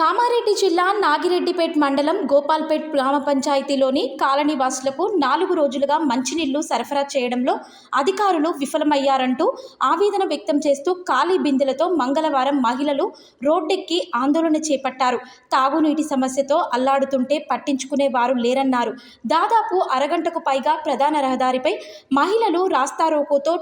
కామారెడ్డి జిల్లా నాగిరెడ్డిపేట్ మండలం గోపాల్పేట్ గ్రామ పంచాయతీలోని కాలనీవాసులకు నాలుగు రోజులుగా మంచినీళ్ళు సరఫరా చేయడంలో అధికారులు విఫలమయ్యారంటూ ఆవేదన వ్యక్తం చేస్తూ ఖాళీ బిందెలతో మంగళవారం మహిళలు రోడ్డెక్కి ఆందోళన చేపట్టారు. తాగునీటి సమస్యతో అల్లాడుతుంటే పట్టించుకునే వారు లేరన్నారు. దాదాపు అరగంటకు పైగా ప్రధాన రహదారిపై మహిళలు రాస్తారోకోతో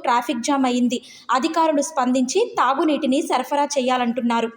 ట్రాఫిక్ జామ్ అయింది. అధికారులు స్పందించి తాగునీటిని సరఫరా చేయాలంటున్నారు.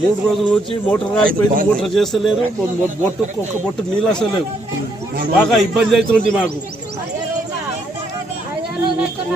మూడు రోజుల నుంచి మోటార్ ఆగిపోయింది మోటార్ చేస్తలేరు బొట్టు ఒక్క బొట్టు నీళ్ళు అసలేవు బాగా ఇబ్బంది అవుతుంది మాకు.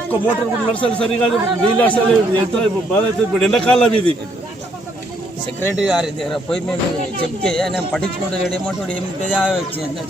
ఒక్క మోటార్ కూడా నడసలు సరిగా నీళ్ళు అసలు ఎంత బాధ అవుతుంది. ఇప్పుడు ఎండాకాలం ఇది. సెక్రటరీ గారి దగ్గర పోయి మేము చెప్తే ఆయన పట్టించుకుంటే లేడు ఏమంటాడు ఏం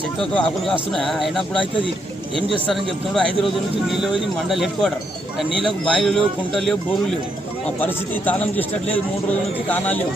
చెక్కకు ఆకులు కాస్తున్నాయి? అయినప్పుడు అవుతుంది ఏం చేస్తారని చెప్తున్నాడు ఐదు రోజుల నుంచి నీళ్ళు పోయి మండలి హెడ్ క్వార్టర్ నీళ్ళకు బాయిలు లేవు కుంటలు లేవు బోర్లు లేవు. మా పరిస్థితి తానం చేసేటట్లేదు మూడు రోజుల నుంచి తానాలు లేవు.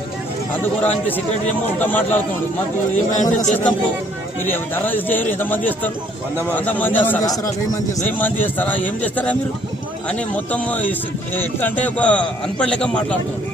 అందుకోరానికి సెక్రటరీ ఏమో ఉంటా మాట్లాడుతున్నాడు. మాకు ఏమంటే చేస్తాం పో. మీరు ధర చేయరు ఎంతమంది చేస్తారు? వంద మంది. చేస్తారా? వెయ్యి మంది చేస్తారా? ఏం చేస్తారా మీరు? అని మొత్తం ఎట్లా అంటే ఒక అన్పడి లెక్క మాట్లాడుతున్నాడు.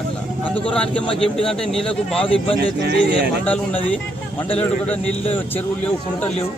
అట్లా. అందుకోరానికి మాకు ఏంటిదంటే నీళ్ళకు బాగా ఇబ్బంది అవుతుంది మండలు ఉన్నది. మండలేడు కూడా నీళ్ళు లేవు, చెరువులు లేవు కుంటలు లేవు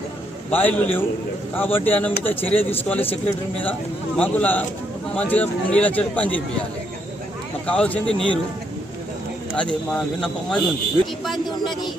బాయిలు లేవు. కాబట్టి ఆయన మీద చర్య తీసుకోవాలి సెక్రటరీ మీద. మాకు మంచిగా నీళ్ళ చెట్టు పని చేయాలి మాకు కావాల్సింది నీరు. అదే మా విన్నపం అది ఉంది. ఇబ్బంది ఉన్నది.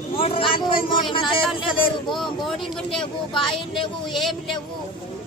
బోర్డింగ్ లేవు బాయిలు లేవు ఏం లేవు.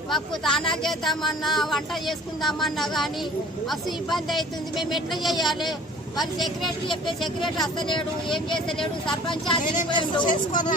మాకు తానాలు చేద్దామన్నా వంట చేసుకుందామన్నా కానీ మస్తు ఇబ్బంది అవుతుంది. మేము ఎట్లా చేయాలి? మరి సెక్రటరీ చెప్తే సెక్రటరీ వస్తలేడు ఏం చేస్తలేడు సర్పంచ్.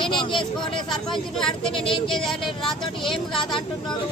నేనేం చేసుకోవాలి? సర్పంచ్ని అడిగితే నేనేం చేయాలి? నాతోటి ఏం కాదు అంటున్నాడు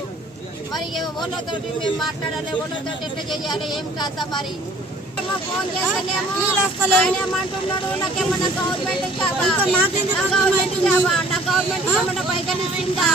మరి ఓళ్ళతోటి మేము మాట్లాడాలి? ఓళ్ళతోటి ఎట్లా చేయాలి? ఏం కాదా మరి. ఫోన్ చేస్తేనేమో ఆయన ఏమంటున్నాడు? నాకేమన్నా గవర్నమెంట్ గవర్నమెంట్? నా గవర్నమెంట్ ఏమన్నా పైసలు ఇస్తుందా?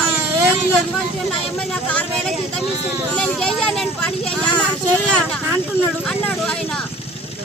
సర్పంచ్ నా ఏమైనా వేల జీతం ఇస్తుండు. నేను చెయ్యా, నేను పని చెయ్యా అంటున్నాడు అన్నాడు ఆయన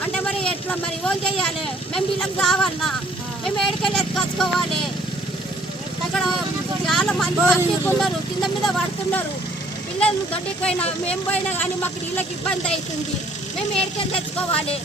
అంటే మరి ఎట్లా మరి? ఓన్ చేయాలి మేము వీళ్ళకి కావాలన్నా మేము ఏడికెళ్ళి ఎత్తుకొచ్చుకోవాలి. అక్కడ చాలా మంది ఉన్నారు కింద మీద పడుతున్నారు. పిల్లలు దొడ్డికి పోయినా మేము పోయినా కానీ మాకు నీళ్ళకి ఇబ్బంది అవుతుంది. మేము ఏడికెళ్ళి తెచ్చుకోవాలి.